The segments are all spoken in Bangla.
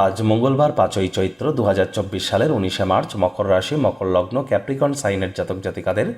আজ মঙ্গলবার পাঁচই চৈত্র দু হাজার চব্বিশ সালের উনিশে মার্চ মকর রাশি, মকর লগ্ন, ক্যাপ্রিকন, সাইনের জাতক জাতিকাদের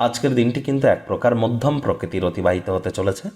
আজকের দিনটি কিন্তু এক প্রকার মধ্যম প্রকৃতির অতিবাহিত হতে চলেছে।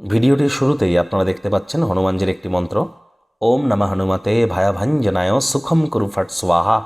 ভিডিওটির শুরুতেই আপনারা দেখতে পাচ্ছেন হনুমানজির একটি মন্ত্র, ওম নমঃ হনুমতে ভয়াভাঞ্জনায় সুখম কুরুফাট স্বাহা।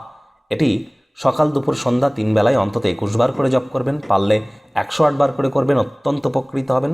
এটি সকাল দুপুর সন্ধ্যা তিন বেলায় অন্তত একুশ বার করে জপ করবেন, পারলে একশো আট বার করে করবেন, অত্যন্ত উপকৃত হবেন।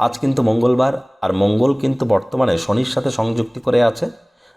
আজ কিন্তু মঙ্গলবার, আর মঙ্গল কিন্তু বর্তমানে শনির সাথে সংযুক্তি করে আছে,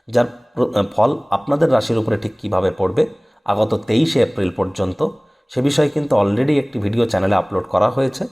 যার ফল আপনাদের রাশির উপরে ঠিক কীভাবে পড়বে আগত তেইশে এপ্রিল পর্যন্ত, সে বিষয়ে কিন্তু অলরেডি একটি ভিডিও চ্যানেলে আপলোড করা হয়েছে।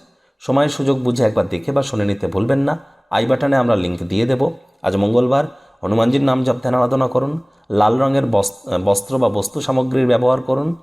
সময় সুযোগ বুঝে একবার দেখে বা শুনে নিতে ভুলবেন না। আই বাটনে আমরা লিঙ্ক দিয়ে দেব। আজ মঙ্গলবার হনুমানজির নাম জপ ধ্যান আরাধনা করুন, লাল রঙের বস- বস্ত্র বা বস্তু সামগ্রীর ব্যবহার করুন,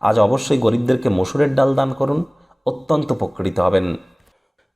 আজ অবশ্যই গরিবদেরকে মসুরের ডাল দান করুন, অত্যন্ত উপকৃত হবেন।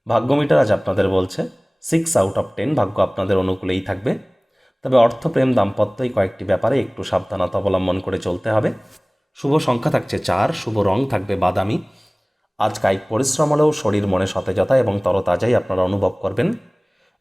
ভাগ্যমিটার আজ আপনাদের বলছে সিক্স আউট অফ টেন ভাগ্য আপনাদের অনুকূলেই থাকবে। তবে অর্থপ্রেম দাম্পত্য এই কয়েকটি ব্যাপারে একটু সাবধানতা অবলম্বন করে চলতে হবে। শুভ সংখ্যা থাকছে চার, শুভ রং থাকবে বাদামি। আজ কায়িক পরিশ্রম হলেও শরীর মনে সতেজতা এবং তরতাজাই আপনারা অনুভব করবেন।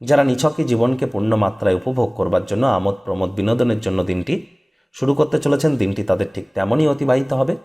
যারা নিছকই জীবনকে পূর্ণ মাত্রায় উপভোগ করবার জন্য আমোদ, প্রমোদ, বিনোদনের জন্য দিনটি শুরু করতে চলেছেন, দিনটি তাদের ঠিক তেমনই অতিবাহিত হবে।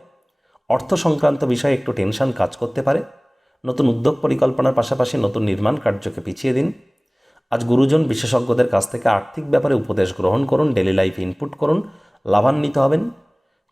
অর্থ সংক্রান্ত বিষয়ে একটু টেনশন কাজ করতে পারে। নতুন উদ্যোগ পরিকল্পনার পাশাপাশি নতুন নির্মাণ কার্যকে পিছিয়ে দিন। আজ গুরুজন বিশেষজ্ঞদের কাছ থেকে আর্থিক ব্যাপারে উপদেশ গ্রহণ করুন ডেলি লাইফ ইনপুট করুন, লাভান্বিত হবেন।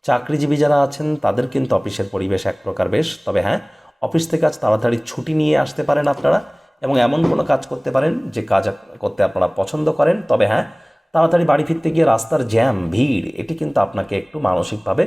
চাকরিজীবী যারা আছেন, তাদের কিন্তু অফিসের পরিবেশ এক প্রকার বেশ, তবে হ্যাঁ অফিস থেকে আজ তাড়াতাড়ি ছুটি নিয়ে আসতে পারেন আপনারা। এবং এমন কোনো কাজ করতে পারেন যে কাজ করতে আপনারা পছন্দ করেন। তবে হ্যাঁ তাড়াতাড়ি বাড়ি ফিরতে গিয়ে রাস্তার জ্যাম, ভিড়, এটি কিন্তু আপনাকে একটু মানসিকভাবে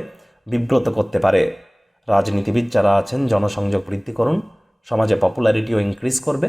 বিব্রত করতে পারে। রাজনীতিবিদ যারা আছেন, জনসংযোগ বৃদ্ধি করুন, সমাজে পপুলারিটিও ইনক্রিজ করবে।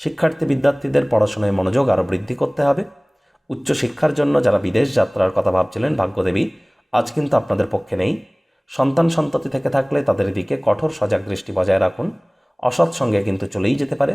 শিক্ষার্থী বিদ্যার্থীদের পড়াশোনায় মনোযোগ আরও বৃদ্ধি করতে হবে। উচ্চশিক্ষার জন্য যারা বিদেশ যাত্রার কথা ভাবছিলেন, ভাগ্যদেবী, আজ কিন্তু আপনাদের পক্ষে নেই। সন্তান সন্ততি থেকে থাকলে তাদের দিকে কঠোর সজাগ দৃষ্টি বজায় রাখুন। অসৎ সঙ্গে কিন্তু চলেই যেতে পারে।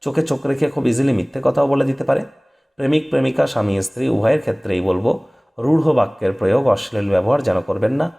চোখে চোখ রেখে খুব ইজিলি মিথ্যে কথাও বলে দিতে পারে। প্রেমিক, প্রেমিকা, স্বামী, স্ত্রী, উভয়ের ক্ষেত্রেই বলব, রূঢ় বাক্যের প্রয়োগ অশ্লীল ব্যবহার যেন করবেন না।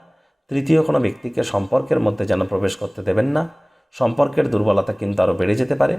তৃতীয়, কোনো ব্যক্তিকে সম্পর্কের মধ্যে যেন প্রবেশ করতে দেবেন না। সম্পর্কের দুর্বলতা কিন্তু আরও বেড়ে যেতে পারে।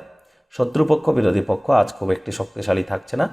শত্রুপক্ষ, বিরোধী পক্ষ আজ খুব একটি শক্তিশালী থাকছে না।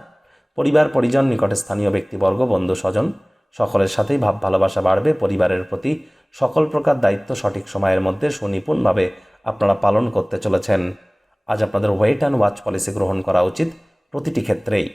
পরিবার, পরিজন, নিকটে স্থানীয় ব্যক্তিবর্গ, বন্ধু, স্বজন, সকলের সাথেই ভাব ভালোবাসা বাড়বে। পরিবারের প্রতি সকল প্রকার দায়িত্ব সঠিক সময়ের মধ্যে সুনিপুণভাবে আপনারা পালন করতে চলেছেন। আজ আপনাদের ওয়েট অ্যান্ড ওয়াচ পলিসি গ্রহণ করা উচিত প্রতিটি ক্ষেত্রেই।